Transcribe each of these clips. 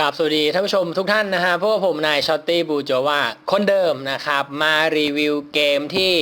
กับสวัสดีท่านผู้ชมทุกท่านนะฮะพวกผมนายชอตตี้บูโจว่าคนเดิมนะครับ มารีวิวเกมที่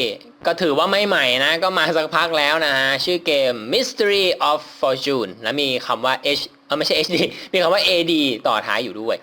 ก็ถือว่าไม่ใหม่นะ ก็มาสักพักแล้วนะฮะ ชื่อเกม Mystery of Fortune และมีคำว่า H เออไม่ใช่ HD มีคำว่า AD ต่อท้ายอยู่ด้วย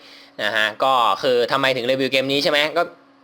นะฮะ ก็คือทำไมถึงรีวิวเกมนี้ใช่ไหมก็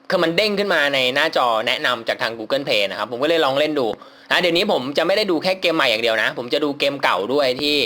คือมันเด้งขึ้นมาในหน้าจอแนะนำจากทาง Google Play นะครับ ผมก็เลยลองเล่นดูนะเดี๋ยวนี้ผมจะไม่ได้ดูแค่เกมใหม่อย่างเดียวนะ ผมจะดูเกมเก่าด้วยที่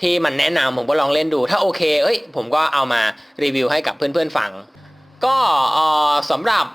ที่มันแนะนำผมก็ลองเล่นดู ถ้าโอเค เอ้ย ผมก็เอามารีวิวให้กับเพื่อนๆฟัง ก็สำหรับ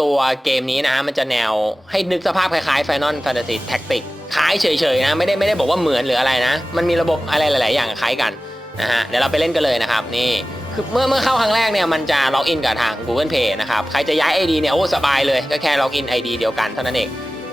ตัวเกมนี้นะมันจะแนวให้นึกสภาพคล้ายๆ Final Fantasy Tactics คล้ายเฉยๆนะ ไม่ได้ไม่ได้บอกว่าเหมือนหรืออะไรนะ มันมีระบบอะไรหลาย ๆ อย่างคล้ายกันนะฮะ เดี๋ยวเราไปเล่นกันเลยนะครับ นี่คือเมื่อเมื่อเข้าครั้งแรกเนี่ยมันจะล็อกอินกับทาง Google Play นะครับ ใครจะย้าย ID เนี่ยโอ้สบายเลย ก็แค่ล็อกอิน ID เดียวกันเท่านั้นเอง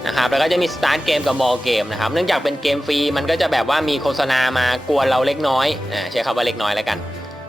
นะครับแล้วก็จะมี start เกมกับ more เกมนะครับเนื่องจากเป็นเกมฟรีมันก็จะแบบว่ามีโฆษณามากวนเราเล็กน้อยอ่าใช้คำว่าเล็กน้อยแล้วกัน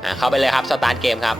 อ่าเข้าไปเลยครับ start เกมครับ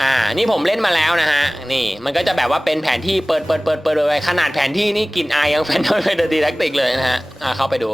อ่านี่ผมเล่นมาแล้วนะฮะนี่มันก็จะแบบว่าเป็นแผนที่เปิดเปิดเปิดเปิดไปขนาดแผนที่นี่กลินอายยังแฟนตอร์เฟนตาซีแท็กติกเลยนะฮะอ่าเข้าไปดู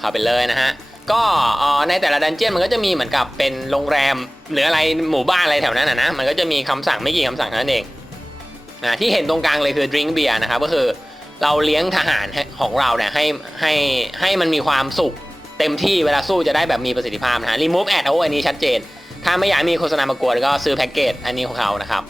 เข้าไปเลยนะฮะก็อ่อในแต่ละดันเจี้ยนมันก็จะมีเหมือนกับเป็นโรงแรมหรืออะไรหมู่บ้านอะไรแถวนั้นนะนะมันก็จะมีคำสั่งไม่กี่คำสั่งเท่านั้นเอง อ่าที่เห็นตรงกลางเลยคือ drink beer นะครับก็คือเราเลี้ยงทหารของเราเนี่ยให้ให้ให้มันมีความสุขเต็มที่เวลาสู้จะได้แบบมีประสิทธิภาพนะฮะ remove ad โอ้อันนี้ชัดเจน ถ้าไม่อยากมีโฆษณามากวนก็ซื้อแพ็กเกจอันนี้ของเขานะครับ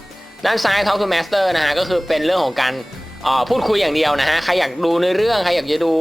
ด้านซ้าย talk to master นะฮะก็คือเป็นเรื่องของการพูดคุยอย่างเดียวนะฮะใครอยากดูในเรื่องใครอยากจะดู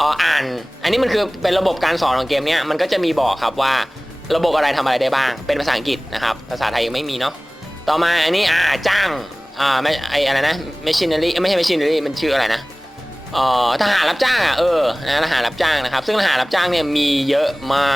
อ่ออ่าน อันนี้มันคือเป็นระบบการสอนของเกมเนี้ยมันก็จะมีบอกครับว่าระบบอะไรทำอะไรได้บ้าง เป็นภาษาอังกฤษนะครับ ภาษาไทยยังไม่มีเนาะ ต่อมาอันนี้อ่าจ้าง อ่าไม่ไออะไรนะแมชชีนเนอรี่ไม่ใช่แมชชีนเนอรี่มันชื่ออะไรนะอ่อทหารรับจ้างอะเออนะทหารรับจ้างนะครับ ซึ่งทหารรับจ้างเนี่ยมีเยอะมา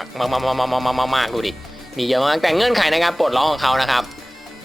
กมากมากมากมากมากมากดูดิมีเยอะมากแต่เงื่อนไขในการปลดล็อกของเขานะครับ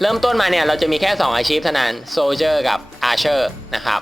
เริ่มต้นมาเนี่ยเราจะมีแค่ 2 อาชีพเท่านั้นซลเจอร์กับอาร์เชอร์นะครับ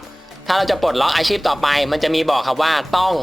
ถ้าเราจะปลดล็อกอาชีพต่อไป มันจะมีบอกครับว่าต้อง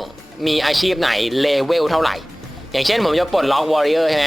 มีอาชีพไหนเลเวลเท่าไหร่ อย่างเช่นผมจะปลดล็อกวอริเออร์ใช่ไหม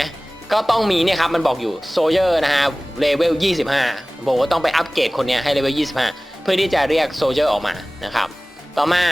ก็ต้องมีเนี่ยครับมันบอกอยู่โซเยอร์นะฮะเลเวล 25 ผมก็ต้องไปอัปเกรดคนเนี้ยให้เลเวล 25 เพื่อที่จะเรียกโซเยอร์ออกมานะครับ ต่อมา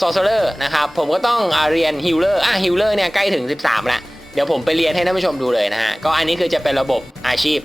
sorcerer นะครับผมก็ต้องอาเรียน healer อะ healer เนี่ยใกล้ถึง 13แล้วเดี๋ยวผมไปเรียนให้ท่านผู้ชมดูเลยนะฮะก็อันนี้คือจะเป็นระบบอาชีพ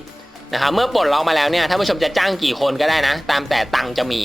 นะครับเมื่อปลดล็อกมาแล้วเนี่ยท่านผู้ชมจะจ้างกี่คนก็ได้นะ ตามแต่ตังค์จะมี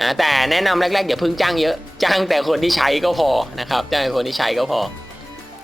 นะแต่แนะนำแรกๆอย่าเพิ่งจ้างเยอะ จ้างแต่คนที่ใช้ก็พอนะครับจ้างแต่คนที่ใช้ก็พอ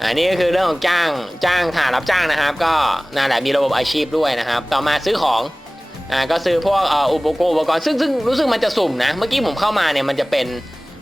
อันนี้ก็คือเรื่องของจ้างจ้างฐานรับจ้างนะครับ ก็นั่นแหละมีระบบอาชีพด้วยนะครับ ต่อมาซื้อของอ่าก็ซื้อพวกอุปกรณ์อุปกรณ์ซึ่งซึ่งรู้สึกมันจะสุ่มนะ เมื่อกี้ผมเข้ามาเนี่ยมันจะเป็น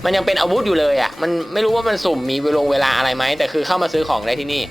มันยังเป็นอาวุธอยู่เลยอะมันไม่รู้ว่ามันสุ่มมีเวลงเวลาอะไรไหมแต่คือเข้ามาซื้อของได้ที่นี่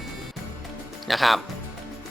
นะครับ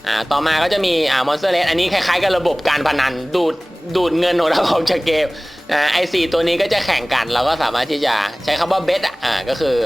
อ่าต่อมาก็จะมีอ่ามอนสเตอร์เลสอันนี้คล้ายๆกับระบบการพนันดูดดูดเงินของเราออกจากเกมนะไอซีตัวนี้ก็จะแข่งกัน เราก็สามารถที่จะใช้คำว่าเบสอะอ่าก็คือ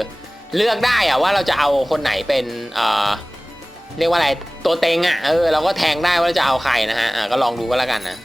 เลือกได้อะว่าเราจะเอาคนไหนเป็นเอ่อเรียกว่าอะไรตัวเต็งอะเออเราก็แทงได้ว่าจะเอาใครนะฮะอ่าก็ลองดูก็แล้วกันนะ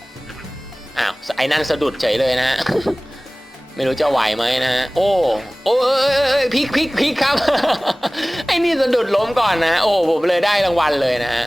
อ้าวไอ้นั่นสะดุดเฉยเลยนะฮะไม่รู้จะไหวไหมนะฮะโอ้โอ้เอ้ยพลิกพลิกพลิกครับ ไอ้นี่สะดุดล้มก่อนนะโอ้ผมเลยได้รางวัลเลยนะฮะ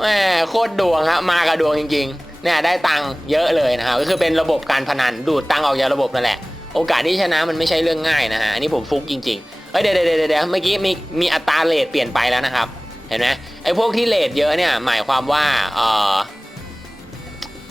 แหมโคตรดวงครับมากับดวงจริงๆเนี่ยได้ตังค์เยอะเลยนะครับก็คือเป็นระบบการพนันดูดตังค์ออกจากระบบนั่นแหละ โอกาสที่ชนะมันไม่ใช่เรื่องง่ายนะฮะอันนี้ผมฟุกจริง ๆ เอ้ยเดี๋ยวเดี๋ยวเดี๋ยวเมื่อกี้มีมีอัตราเลทเปลี่ยนไปแล้วนะครับ เห็นไหมไอ้พวกที่เลทเยอะเนี่ยหมายความว่าเอ่อ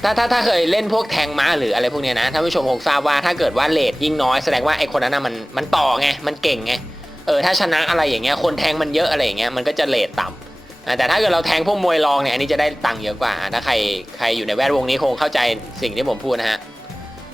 ถ้าถ้าถ้าเคยเล่นพวกแทงม้าหรืออะไรพวกเนี้ยนะท่านผู้ชมคงทราบว่าถ้าเกิดว่าเลทยิ่งน้อยแสดงว่าไอ้คนนั้นนะมันมันต่อไงมันเก่งไงเออถ้าชนะอะไรอย่างเงี้ยคนแทงมันเยอะอะไรอย่างเงี้ยมันก็จะเลทต่ำแต่ถ้าเกิดเราแทงพวกมวยรองเนี่ยอันนี้จะได้ตังค์เยอะกว่าถ้าใครใครอยู่ในแวดวงนี้คงเข้าใจสิ่งที่ผมพูดนะฮะ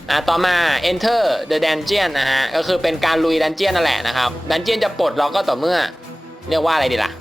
อะต่อมา enter the dungeon นะฮะ ก็คือเป็นการลุยดันเจียนนั่นแหละนะครับ ดันเจียนจะปลดล็อกก็ต่อเมื่อ เรียกว่าอะไรดีล่ะ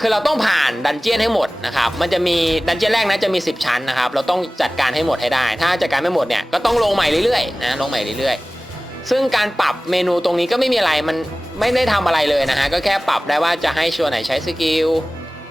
คือเราต้องผ่านดันเจียนให้หมดนะครับ มันจะมีดันเจียนแรกนะจะมี 10 ชั้นนะครับ เราต้องจัดการให้หมดให้ได้ ถ้าจัดการไม่หมดเนี่ยก็ต้องลงใหม่เรื่อยๆนะลงใหม่เรื่อยๆ ซึ่งการปรับเมนูตรงนี้ก็ไม่มีอะไร มันไม่ได้ทำอะไรเลยนะฮะ ก็แค่ปรับได้ว่าจะให้ชัวร์ไหนใช้สกิล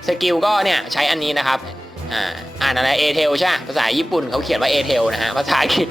สกิลก็เนี่ยใช้อันนี้นะครับ อ่า อ่านอะไรเอเทลใช่ ภาษาญี่ปุ่นเขาเขียนว่าเอเทลนะฮะ ภาษาอังกฤษ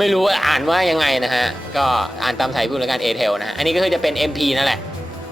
ไม่รู้ว่าอ่านว่ายังไงนะฮะ ก็อ่านตามสายพูดแล้วกัน a t e l นะฮะ อันนี้ก็คือจะเป็น MP นั่นแหละ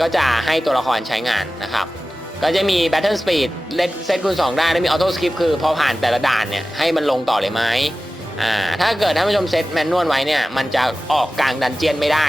ก็จะให้ตัวละครใช้งานนะครับ ก็จะมี Battle Speed เลเซตคูณ2ได้แล้วมี Auto Skip คือพอผ่านแต่ละด่านเนี่ยให้มันลงต่อเลยไหมอ่าถ้าเกิดท่านผู้ชมเซตแมนนวลไว้เนี่ยมันจะออกกลางดันเจียนไม่ได้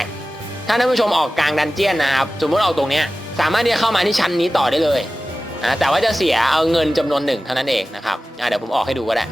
ถ้าท่านผู้ชมออกกลางดันเจียนนะครับสมมติออกตรงเนี้ยสามารถที่จะเข้ามาที่ชั้นนี้ต่อได้เลยนะแต่ว่าจะเสียเอาเงินจำนวนหนึ่งเท่านั้นเองนะครับอะเดี๋ยวผมออกให้ดูก็ได้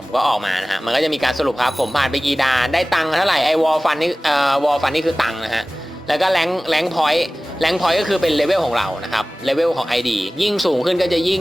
ผมก็ออกมานะฮะ มันก็จะมีการสรุปครับผมผ่านไปกี่ดานได้ตังค์เท่าไหร่ไอ้วอลฟันนี่เอ่อวอลฟันนี่คือตังค์นะฮะ แล้วก็แรงแรงพอยต์แรงพอยต์ก็คือเป็นเลเวลของเรานะครับเลเวลของ ID ยิ่งสูงขึ้นก็จะยิ่ง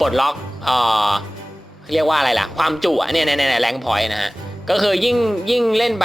ปลดล็อกเอ่อเรียกว่าอะไรล่ะ ความจุอะเนี่ยเนี่ยแรงพอยต์นะฮะก็คือยิ่งยิ่งเล่นไป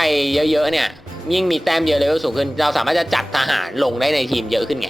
เยอะๆเนี่ยยิ่งมีแต้มเยอะเลเวลสูงขึ้น เราสามารถจะจัดทหารลงได้ในทีมเยอะขึ้นไง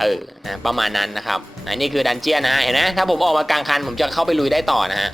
เออนะประมาณนั้นนะครับอันนี้คือดันเจียนนะฮะเห็นไหมถ้าผมออกมากลางคันผมจะเข้าไปลุยได้ต่อนะฮะ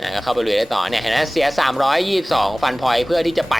นะก็เข้าไปลุยได้ต่อเนี่ยเห็นไหมเสีย 322 ฟันพอยต์เพื่อที่จะไป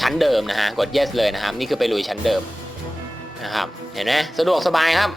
ชั้นเดิมนะฮะกด yes เลยนะครับ นี่คือไปลุยชั้นเดิมนะครับเห็นไหมสะดวกสบายครับ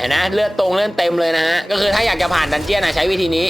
เห็นไหมเลือดตรงเลือดเต็มเลยนะฮะก็คือถ้าอยากจะผ่านดันเจี้ยนนะใช้วิธีนี้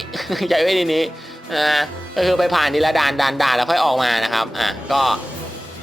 ใช้วิธีนี้อ่าก็คือไปผ่านทีละด่านด่านด่านแล้วค่อยออกมานะครับอะก็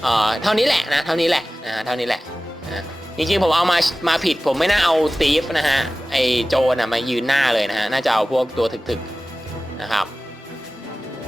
เอ่อเท่านี้แหละนะเท่านี้แหละนะเท่านี้แหละนะจริงๆผมเอามามาผิดผมไม่น่าเอาตีฟนะฮะไอโจนะมายืนหน้าเลยนะฮะน่าจะเอาพวกตัวถึกๆ นะครับ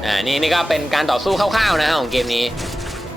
อ่านี่นี่ก็เป็นการต่อสู้คร่าวๆนะของเกมนี้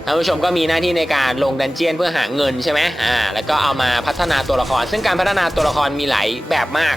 ท่านผู้ชมก็มีหน้าที่ในการลงดันเจียนเพื่อหาเงินใช่ไหมอ่าแล้วก็เอามาพัฒนาตัวละคร ซึ่งการพัฒนาตัวละครมีหลายแบบมาก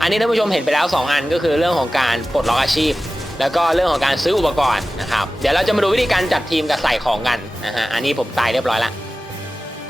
อันนี้ท่านผู้ชมเห็นไปแล้ว 2 อันก็คือเรื่องของการปลดล็อกอาชีพ แล้วก็เรื่องของการซื้ออุปกรณ์นะครับ เดี๋ยวเราจะมาดูวิธีการจัดทีมกับใส่ของกันนะฮะ อันนี้ผมตายเรียบร้อยละ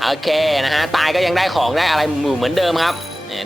โอเคนะฮะ ตายก็ยังได้ของได้อะไรอยู่เหมือนเดิมครับ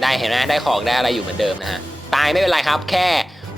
ได้เห็นไหมได้ของได้อะไรอยู่เหมือนเดิมนะฮะ ตายไม่เป็นไรครับ แค่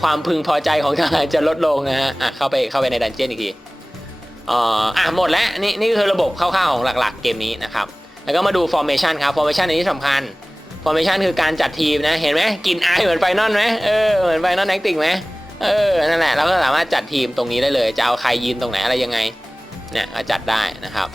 ความพึงพอใจของทหารจะลดลงนะฮะอะเข้าไปเข้าไปในดันเจี้ยนอีกทีอ่ออะหมดแล้วนี่นี่คือระบบคร่าวๆของหลักๆเกมนี้นะครับแล้วก็มาดู formation ครับ formation อันนี้สำคัญ formation คือการจัดทีมนะ เห็นไหมกินไอเหมือนไฟนอลไหมเออเหมือนไฟนอลแอคติกไหมเออนั่นแหละเราก็สามารถจัดทีมตรงนี้ได้เลย จะเอาใครยืนตรงไหนอะไรยังไงเนี่ยก็จัดได้นะครับ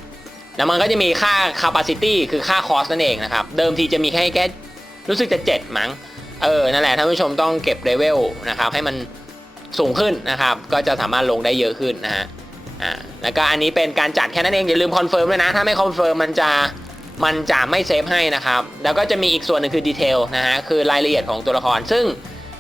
แล้วมันก็จะมีค่า capacity คือค่า cost นั่นเองนะครับ เดิมทีจะมีแค่แค่รู้สึกจะ 7 มั้ง เออ นั่นแหละท่านผู้ชมต้องเก็บเลเวลนะครับให้มันสูงขึ้นนะครับ ก็จะสามารถลงได้เยอะขึ้นนะฮะ อ่า แล้วก็อันนี้เป็นการจัดแค่นั้นเองอย่าลืมคอนเฟิร์มด้วยนะ ถ้าไม่คอนเฟิร์มมันจะมันจะไม่เซฟให้นะครับ แล้วก็จะมีอีกส่วนหนึ่งคือดีเทลนะฮะ คือรายละเอียดของตัวละคร ซึ่ง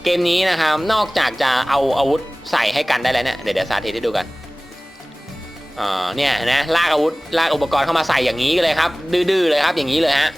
เกมนี้นะครับ นอกจากจะเอาอาวุธใส่ให้กันได้แล้วเนี่ย เดี๋ยวเดี๋ยวสาธิตให้ดูกันอ่าเนี่ยนะลากอาวุธลากอุปกรณ์เข้ามาใส่อย่างนี้เลยครับ ดื้อๆเลยครับอย่างนี้เลยฮะ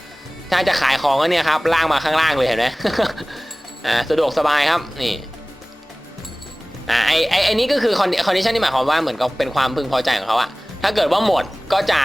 ถ้าจะขายของก็เนี่ยครับล่ากมาข้างล่างเลยเห็นไหมอ่าสะดวกสบายครับนี่อ่าไอไอไอนี้ก็คือคอนดิชันที่หมายความว่าเหมือนกับเป็นความพึงพอใจของเขาอะถ้าเกิดว่าหมดก็จะ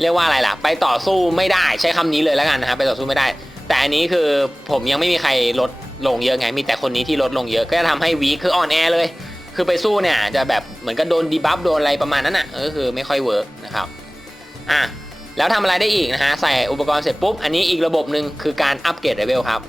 เรียกว่าอะไรล่ะ ไปต่อสู้ไม่ได้ใช้คำนี้เลยแล้วกันนะครับไปต่อสู้ไม่ได้ แต่อันนี้คือผมยังไม่มีใครลดลงเยอะไง มีแต่คนนี้ที่ลดลงเยอะ ก็จะทำให้วีคคืออ่อนแอเลย คือไปสู้เนี่ยจะแบบเหมือนกับโดนดีบัฟโดนอะไรประมาณนั้นอะก็คือไม่ค่อยเวิร์กนะครับอะ แล้วทำอะไรได้อีกนะฮะ ใส่อุปกรณ์เสร็จปุ๊บ อันนี้อีกระบบหนึ่งคือการอัปเกรดเลเวลครับ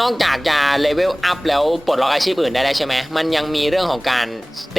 นอกจากจะเลเวลอัพแล้วปลดล็อกอาชีพอื่นได้แล้วใช่ไหม มันยังมีเรื่องของการ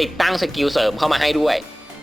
ติดตั้งสกิลเสริมเข้ามาให้ด้วย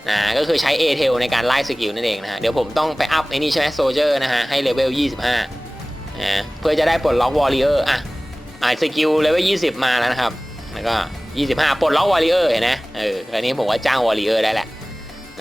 นะก็คือใช้ a t e l ในการไล่สกิลนั่นเองนะฮะ เดี๋ยวผมต้องไปอัพไอ้นี่ใช่ไหมโซเจอร์นะฮะ ให้เลเวล 25นะเพื่อจะได้ปลดล็อกวอริเออร์อะอะสกิลเลเวล 20 มาแล้วนะครับ แล้วก็ 25 ปลดล็อกวอริเออร์เห็นไหมเออคราวนี้ผมว่าจ้างวอริเออร์ได้แหละ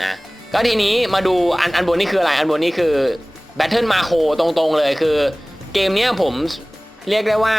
นะ ก็ทีนี้มาดูอันอันบนนี่คืออะไร อันบนนี่คือแบทเทิลมาโคตรงๆเลยคือ เกมเนี้ยผมเรียกได้ว่า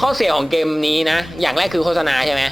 ข้อเสียของเกมนี้นะ อย่างแรกคือโฆษณาใช่ไหม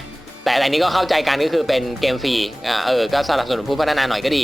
แต่อะไรนี้ก็เข้าใจกันก็คือเป็นเกมฟรีอ่าเออก็สนับสนุนผู้พัฒนาหน่อยก็ดี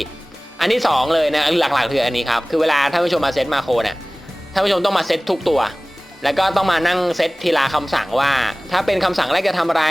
อันที่สองเลยนะหลักๆคืออันนี้ครับ คือเวลาท่านผู้ชมมาเซตมาโคเนี่ยท่านผู้ชมต้องมาเซตทุกตัว แล้วก็ต้องมานั่งเซตทีละคำสั่งว่า ถ้าเป็นคำสั่งแรกจะทำอะไร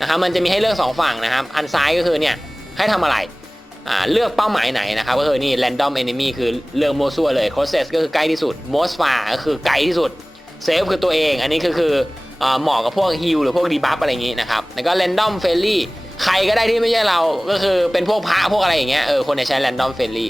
นะครับมันจะมีให้เลือก 2 ฝั่งนะครับ อันซ้ายก็คือเนี่ยให้ทำอะไร เลือกเป้าหมายไหนนะครับก็คือนี่ random enemy คือเลือกโมซัวเลย closest ก็คือใกล้ที่สุด most far ก็คือไกลที่สุด save คือตัวเอง อันนี้คือคือเหมาะกับพวก heal หรือพวก debuff อะไรอย่างงี้นะครับแล้วก็ random f r i e n l y ใครก็ได้ที่ไม่ใช่เราก็คือเป็นพวกพระพวกอะไรอย่างเงี้ยเออคนเนี่ยใช้ random f r i e n l y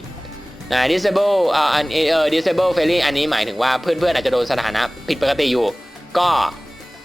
นะ disable อ่าอันเออ disable friendly อันนี้หมายถึงว่าเพื่อนๆอาจจะโดนสถานะผิดปกติอยู่ ก็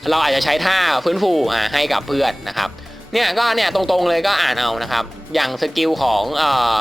เราอาจจะใช้ท่าฟื้นฟูอ่าให้กับเพื่อนนะครับ เนี่ยก็เนี่ยตรงๆเลยก็อ่านเอานะครับ อย่างสกิลของเอ่อ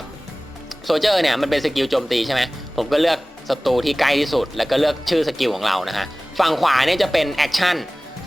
โซเจอร์เนี่ยมันเป็นสกิลโจมตีใช่ไหมผมก็เลือกศัตรูที่ใกล้ที่สุด แล้วก็เลือกชื่อสกิลของเรานะฮะฝั่งขวาเนี่ยจะเป็นแอคชั่น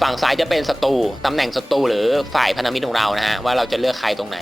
ฝั่งซ้ายจะเป็นศัตรูตำแหน่งศัตรูหรือฝ่ายพันธมิตรของเรานะฮะว่าเราจะเลือกใครตรงไหน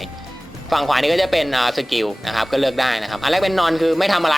ฝั่งขวานี่ก็จะเป็นสกิลนะครับก็เลือกได้นะครับ อันแรกเป็นนอนคือไม่ทำอะไร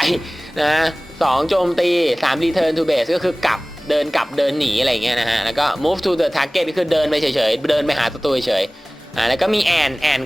นะสองโจมตีสาม return to base ก็คือกลับเดินกลับเดินหนีอะไรเงี้ยนะฮะแล้วก็ move to the target ก็คือเดินไปเฉยๆเดินไปหาศัตรูเฉยๆ อ่าแล้วก็มีแอนแอน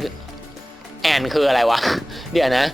แอนคืออะไรวะ เดี๋ยวนะ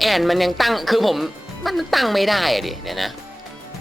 แอนมันยังตั้งคือผมมันตั้งไม่ได้อะดิเดี๋ยวนะ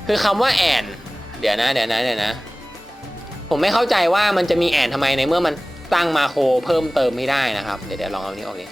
คือคำว่าแอนเดี๋ยวนะเดี๋ยวนะเดี๋ยวนะ ผมไม่เข้าใจว่ามันจะมีแอนทำไมในเมื่อมันตั้งมาโครเพิ่มเติมไม่ได้นะครับ เดี๋ยวเดี๋ยวลองเอานี้ออกดิ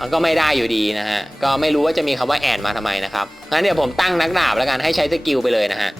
มันก็ไม่ได้อยู่ดีนะฮะ ก็ไม่รู้ว่าจะมีคำว่าแอนมาทำไมนะครับ งั้นเดี๋ยวผมตั้งนักดาบแล้วกันให้ใช้สกิลไปเลยนะฮะ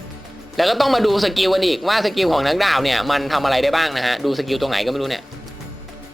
แล้วก็ต้องมาดูสกิลกันอีกว่าสกิลของนักดาบเนี่ยมันทำอะไรได้บ้างนะฮะดูสกิลตรงไหนก็ไม่รู้เนี่ย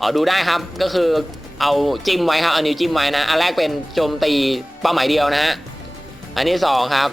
อ๋อดูได้ครับก็คือเอาจิ้มไว้ครับเอานิ้วจิ้มไว้นะอันแรกเป็นโจมตีเป้าหมายเดียวนะฮะอันที่สองครับ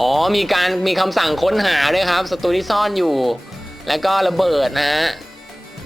อ๋อมีการมีคำสั่งค้นหาด้วยครับศัตรูที่ซ่อนอยู่ แล้วก็ระเบิดนะฮะ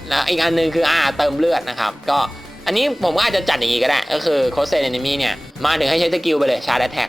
แล้วอีกอันหนึงคืออ่าเติมเลือดนะครับ ก็อันนี้ผมก็อาจจะจัดอย่างนี้ก็ได้ ก็คือโคสเซน e นมีเนี่ยมาถึงให้ใช้สกิลไปเลยชาร์ d แท็ก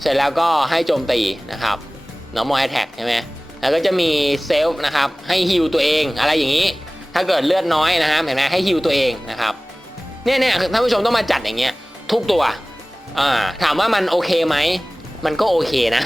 เสร็จแล้วก็ให้โจมตีนะครับ normal attack ใช่ไหมแล้วก็จะมีเซลฟ์นะครับให้ฮิลตัวเองอะไรอย่างนี้ ถ้าเกิดเลือดน้อยนะครับเห็นไหมให้ฮิลตัวเองนะครับเนี่ยเนี่ยท่านผู้ชมต้องมาจัดอย่างเงี้ยทุกตัวอ่าถามว่ามันโอเคไหมมันก็โอเคนะ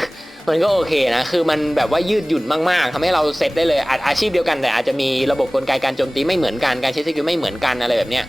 มันก็โอเคนะ คือมันแบบว่ายืดหยุ่นมาก ๆทำให้เราเซตได้เลยอาอาชีพเดียวกันแต่อาจจะมีระบบกลไกการโจมตีไม่เหมือนกัน การใช้สกิลไม่เหมือนกันอะไรแบบเนี้ย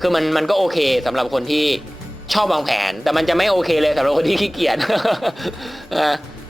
คือมันมันก็โอเคสำหรับคนที่ชอบวางแผน แต่มันจะไม่โอเคเลยสำหรับคนที่ขี้เกียจ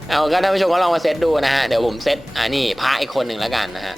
เอาก็ท่านผู้ชมก็ลองมาเซตดูนะฮะ เดี๋ยวผมเซตอ่านี่พระอีกคนหนึ่งแล้วกันนะฮะ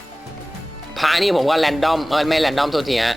พระนี่ผมว่าแรนดอมเออไม่แรนดอมโทษทีฮะ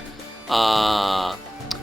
เอ่อ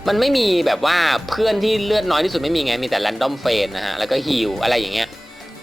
มันไม่มีแบบว่าเพื่อนที่เลือดน้อยที่สุดไม่มีไงมีแต่แรนดอมเฟนนะฮะแล้วก็ฮิลอะไรอย่างเงี้ย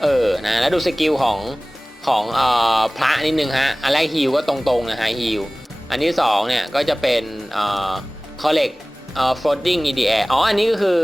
เออนะแล้วดูสกิลของของเอ่อพระนิดนึงฮะอันแรกฮิลก็ตรงๆนะฮะฮิลอันที่สองเนี่ยก็จะเป็นเอ่อคอลเลกเอ่อ floating in the air อ๋ออันนี้ก็คือ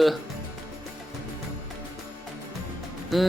อื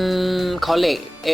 ม collect a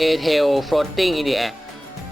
a tail floating in the air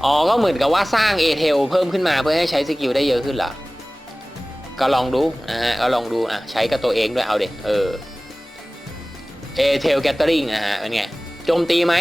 อ๋อ ก็เหมือนกับว่าสร้าง a tail เพิ่มขึ้นมาเพื่อให้ใช้สกิลได้เยอะขึ้นเหรอ ก็ลองดูนะฮะ ก็ลองดูอะใช้กับตัวเองด้วยเอาเด็เออ a tail gathering นะฮะเป็นไงโจมตีไหม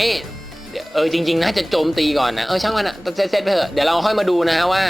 เออจริงๆน่าจะโจมตีก่อนนะเออช่างมันอะเซตเซตไปเถอะเดี๋ยวเราค่อยมาดูนะฮะว่า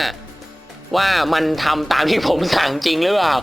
ว่ามันทำตามที่ผมสั่งจริงหรือเปล่า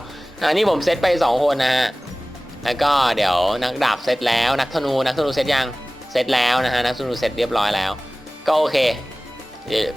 อันนี้ผมเซตไป 2 คนนะฮะ แล้วก็เดี๋ยวนักดาบเซตแล้วนักธนูนักธนูเซตยังเซตแล้วนะฮะนักธนูเซตเรียบร้อยแล้ว ก็โอเค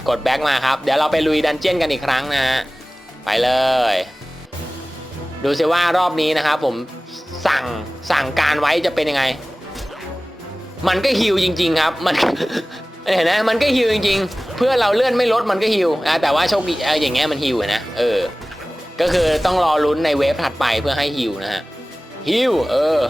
กดแบ็กมาครับเดี๋ยวเราไปลุยดันเจียนกันอีกครั้งนะฮะไปเลย ดูซิว่ารอบนี้นะครับผมสั่งสั่งการไว้จะเป็นยังไง มันก็ฮิวจริง ๆ ครับมันเห็นไหมมันก็ฮิวจริง ๆ เพื่อเราเลื่อนไม่ลดมันก็ฮิวนะแต่ว่าโชคดีอย่างเงี้ยมันฮิวนะเออ ก็คือต้องรอลุ้นในเวฟถัดไปเพื่อให้ฮิวนะฮะ ฮิวเออ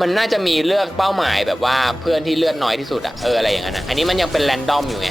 มันน่าจะมีเลือกเป้าหมายแบบว่าเพื่อนที่เลือดน้อยที่สุดอะเอออะไรอย่างนั้นนะอันนี้มันยังเป็นแรนดอมอยู่ไง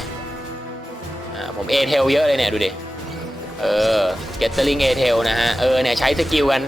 อ่าผมเอเทลเยอะเลยเนี่ยดูดิเออเกตเตอร์ลิงเอเทลนะฮะเออเนี่ยใช้สกิลกัน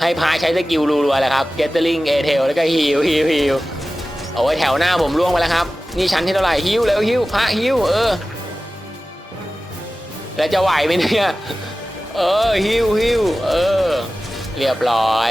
ให้พาใช้สกิลรัวๆเลยครับเกตเตอร์ลิงเอเทลแล้วก็ฮิวฮิวฮิวโอ้ยแถวหน้าผมล่วงไปแล้วครับ นี่ชั้นที่เท่าไหร่ฮิวแล้วฮิวพระฮิวเออ แล้วจะไหวไหมเนี่ย เออฮิวฮิวเออ เรียบร้อย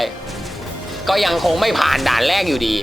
ก็ยังคงไม่ผ่านด่านแรกอยู่ดี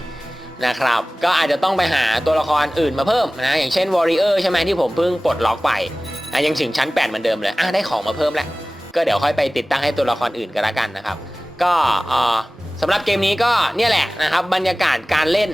นะครับ ก็อาจจะต้องไปหาตัวละครอื่นมาเพิ่มนะ อย่างเช่น Warrior ใช่ไหมที่ผมเพิ่งปลดล็อกไปนะยังถึงชั้น 8 เหมือนเดิมเลยอะได้ของมาเพิ่มแล้ว ก็เดี๋ยวค่อยไปติดตั้งให้ตัวละครอื่นก็แล้วกันนะครับ ก็สำหรับเกมนี้ก็เนี่ยแหละนะครับ บรรยากาศการเล่น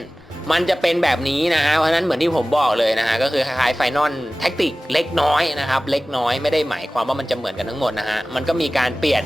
มันจะเป็นแบบนี้นะฮะ เพราะฉะนั้นเหมือนที่ผมบอกเลยนะฮะ ก็คือคล้ายๆไฟนอลแท็กติกเล็กน้อยนะครับ เล็กน้อยไม่ได้หมายความว่ามันจะเหมือนกันทั้งหมดนะฮะ มันก็มีการเปลี่ยน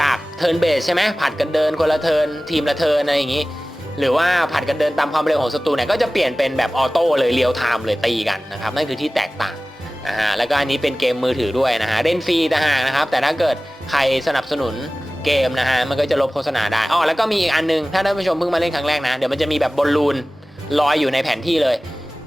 จากเทิร์นเบสใช่ไหมผัดกันเดินคนละเทิร์นทีมละเทิร์นอะไรอย่างนี้ หรือว่าผัดกันเดินตามความเร็วของศัตรูเนี่ยก็จะเปลี่ยนเป็นแบบออโต้เลยเรียลไทม์เลยตีกันนะครับนั่นคือที่แตกต่างนะฮะแล้วก็อันนี้เป็นเกมมือถือด้วยนะฮะเล่นฟรีต่างหากนะครับ แต่ถ้าเกิดใครสนับสนุนเกมนะฮะมันก็จะลบโฆษณาได้อ๋อแล้วก็มีอีกอันนึงถ้าท่านผู้ชมเพิ่งมาเล่นครั้งแรกนะเดี๋ยวมันจะมีแบบบอลลูนลอยอยู่ในแผนที่เลย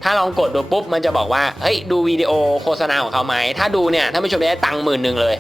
ถ้าลองกดดูปุ๊บมันจะบอกว่าเฮ้ยดูวิดีโอโฆษณาของเขาไหมถ้าดูเนี่ยท่านผู้ชมได้ตังค์หมื่นหนึ่งเลย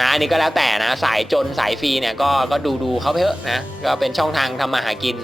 นะอันนี้ก็แล้วแต่นะสายจนสายฟรีเนี่ยก็ก็ดูดูเขาไปเถอะนะก็เป็นช่องทางทำมาหากิน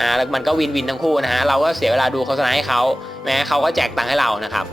นะแล้วมันก็วินวินทั้งคู่นะฮะเราก็เสียเวลาดูโฆษณาให้เขาแม้เขาก็แจกตังค์ให้เรานะครับ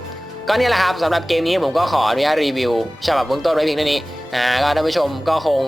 ก็นี่แหละครับสำหรับเกมนี้ผมก็ขออนุญาตรีวิวฉบับเบื้องต้นไว้เพียงเท่านี้นะก็ท่านผู้ชมก็คง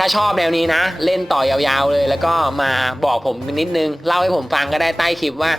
ถ้าชอบแนวนี้นะ เล่นต่อยาวๆเลย แล้วก็มาบอกผมนิดนึง เล่าให้ผมฟังก็ได้ใต้คลิปว่า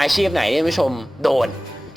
อาชีพไหนที่ท่านผู้ชมโดน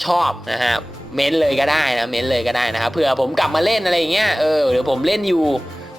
ชอบนะฮะ เม้นเลยก็ได้นะเม้นเลยก็ได้นะครับเผื่อผมกลับมาเล่นอะไรอย่างเงี้ยเออหรือผมเล่นอยู่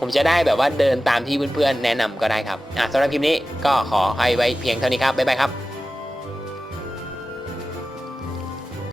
ผมจะได้แบบว่าเดินตามที่เพื่อนๆแนะนำก็ได้ครับอะสำหรับคลิปนี้ก็ขอให้ไว้เพียงเท่านี้ครับบ๊ายบายครับ